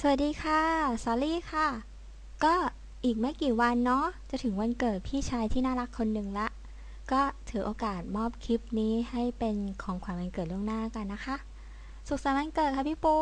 สวัสดีค่ะ ซอลลี่ค่ะ ก็อีกไม่กี่วันเนาะ จะถึงวันเกิดพี่ชายที่น่ารักคนหนึ่งละ ก็ถือโอกาสมอบคลิปนี้ให้เป็นของขวัญวันเกิดล่วงหน้ากันนะคะ สุขสันต์วันเกิดค่ะพี่ปู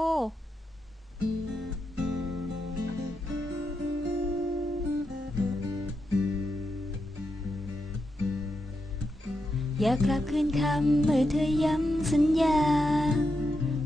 อยากกลับคืนคำเมื่อเธอย้ำสัญญา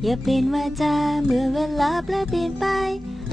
อย่าเปลี่ยนวาจาเมื่อเวลาแปลเปลี่ยนไป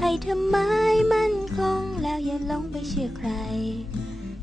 ให้เธอไม้มั่นคงแล้วอย่าหลงไปเชื่อใคร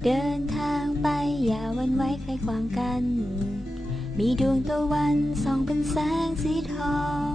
เดินทางไปอย่าหวันไหว้ใครขวางกัน มีดวงตะวันส่องเป็นแสงสีทอง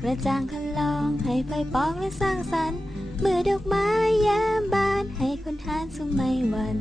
กระจ่างคันลองให้ไฟปองและสร้างสรรค์เมื่อดอกไม้แย้มบานให้คนทานสม่หวัน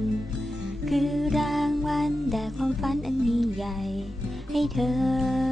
คือรางวัลแด่ความฝันอันยิ่งใหญ่ให้เธอ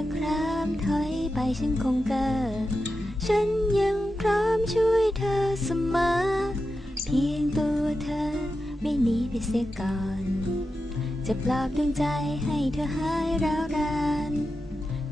อครามถอยไปฉันคงเกิดฉันยังพร้อมช่วยเธอเสมอ เพียงตัวเธอไม่หนีไปเสียก่อน จะปลอบดวงใจให้เธอหายร้าวราน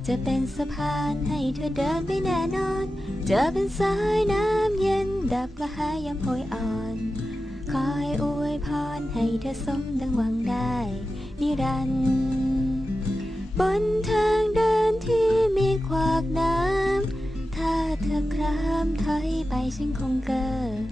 จะเป็นสะพานให้เธอเดินไปแน่นอน จะเป็นสายน้ำเย็นดับกระหายยามโหยอ่อน คอยอวยพรให้เธอสมดังหวังได้นิรันดร์บนทางเดินากน้ำ ถ้าเธอครามถอยไปฉันคงเกิด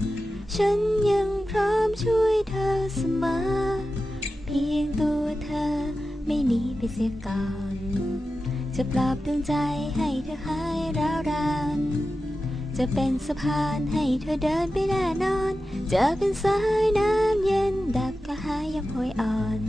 ฉันยังพร้อมช่วยเธอเสมอ เพียงตัวเธอไม่หนีไปเสียก่อน จะปลอบดวงใจให้เธอหายร้าวรานจะเป็นสะพานให้เธอเดินไปแน่นอน จะเป็นสายน้ำเย็นดับกระหายยามโหยอ่อน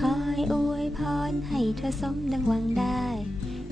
คอยอวยพรให้เธอสมดังหวังได้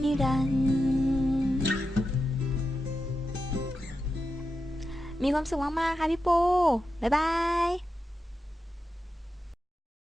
นิรันดร์ มีความสุขมากๆค่ะพี่ปู บ๊ายบาย